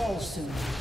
Fall soon.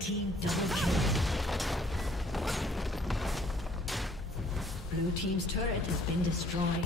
Team double kill. Blue team's turret has been destroyed.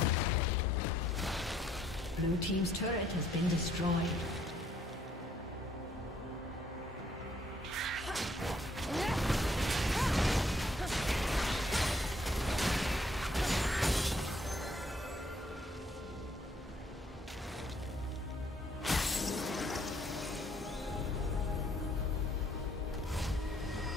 Blue team's turret has been destroyed.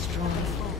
Destroyed.